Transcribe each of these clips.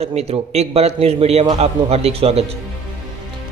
મિત્રો, એક ભારત ન્યૂઝ મીડિયામાં આપનું હાર્દિક સ્વાગત છે.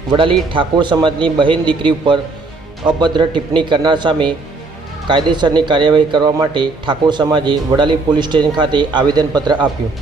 વડાલી ઠાકોર સમાજની બહેન દીકરી ઉપર અભદ્ર ટિપ્પણી કરનાર સામે કાયદેસરની કાર્યવાહી કરવા માટે ઠાકોર સમાજે વડાલી પોલીસ સ્ટેશન ખાતે આવેદનપત્ર આપ્યું.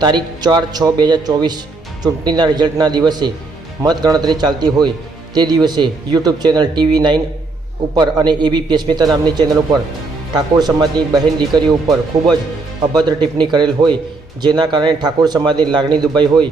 તારીખ ચાર છ બે હજાર ચોવીસ ચૂંટણીના રિઝલ્ટના દિવસે મતગણતરી ચાલતી હોય તે દિવસે યુટ્યુબ ચેનલ ટીવી નાઇન ઉપર અને એબીપી પેસ્મિતા નામની ચેનલ ઉપર ઠાકોર સમાજની બહેન દીકરીઓ ઉપર ખૂબ જ અભદ્ર ટિપ્પણી કરેલ હોય જેના કારણે ઠાકોર સમાજની લાગણી દુભાઈ હોય,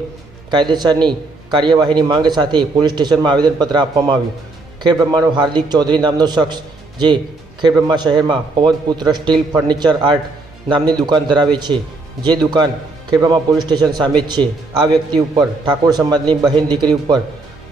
કાયદેસરની કાર્યવાહીની માંગ સાથે પોલીસ સ્ટેશનમાં આવેદનપત્ર આપવામાં આવ્યું. ખેડબ્રહ્માનો હાર્દિક ચૌધરી નામનો શખ્સ, જે ખેડબ્રહ્મા શહેરમાં પવનપુત્ર સ્ટીલ ફર્નિચર આર્ટ નામની દુકાન ધરાવે છે, જે દુકાન ખેડબ્રહ્મા પોલીસ સ્ટેશન સામે જ છે. આ વ્યક્તિ ઉપર ઠાકોર સમાજની બહેન દીકરી ઉપર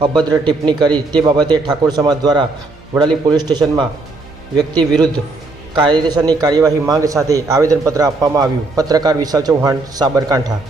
અભદ્ર ટિપ્પણી કરી તે બાબતે ઠાકોર સમાજ દ્વારા વડાલી પોલીસ સ્ટેશનમાં વ્યક્તિ વિરુદ્ધ કાયદેસરની કાર્યવાહી માંગ સાથે આવેદનપત્ર આપવામાં આવ્યું. પત્રકાર વિશાલ ચૌહાણ સાબરકાંઠા.